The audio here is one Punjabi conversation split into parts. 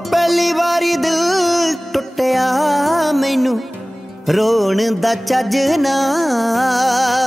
ਪਹਿਲੀ ਵਾਰੀ ਦਿਲ ਟੁੱਟਿਆ ਮੈਨੂੰ। ਰੋਣ ਦਾ ਚੱਜ ਨਾ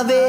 ਵੇ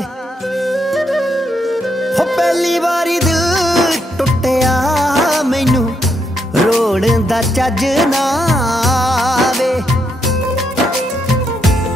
ਹੋ ਪਹਿਲੀ ਵਾਰੀ ਦਿਲ ਟੁੱਟਿਆ ਮੈਨੂੰ। ਰੋਣ ਦਾ ਚੱਜ ਨਾ ਵੇ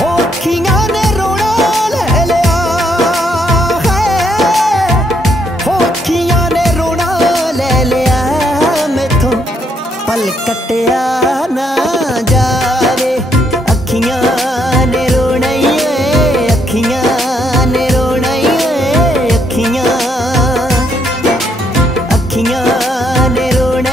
ਹੋ ਅੱਖੀਆਂ ਨੇ Acércate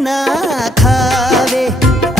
ਨਾ ਖਾਵੇ।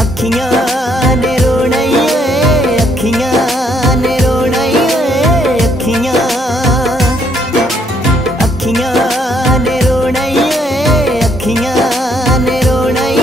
ਅੱਖੀਆਂ ਨੇ ਰੋਣਾ ਹੀ ਏ ਅੱਖੀਆਂ ਨੇ ਰੋਣਾ ਹੀ ਏ ਅੱਖੀਆਂ। ਅੱਖੀਆਂ ਨੇ ਰੋਣਾ ਹੀ ਏ ਅੱਖੀਆਂ ਨੇ ਰੋਣਾ ਹੀ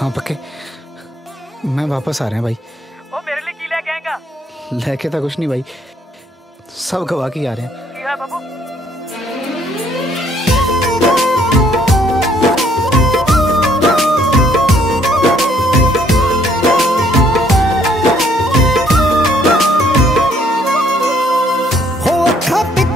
ਹਾਂ ਪੱਕੇ। ਮੈਂ ਵਾਪਸ ਆ ਰਿਹਾ ਭਾਈ ਲੈ ਕੇ ਤਾਂ ਕੁਛ ਨਹੀਂ ਭਾਈ ਸਭ ਗਵਾ ਕੇ ਆ ਰਹੇ।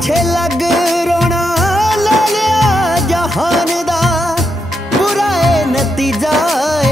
ਪਿੱਛੇ ਲੱਗ ਰੋਣਾ ਲੈ ਲਿਆ ਜਹਾਨ ਦਾ। ਬੁਰਾ ਏ ਨਤੀਜਾ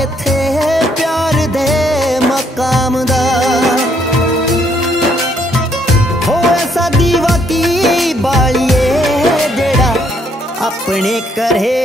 ਇੱਥੇ ਪਿਆਰ ਦੇ ਮਕਾਮ ਦਾ। ਹੋ ਐਸਾ ਦੀਵਾ ਕੀ ਬਾਲੀਏ ਜਿਹੜਾ ਆਪਣੇ ਕਰੇ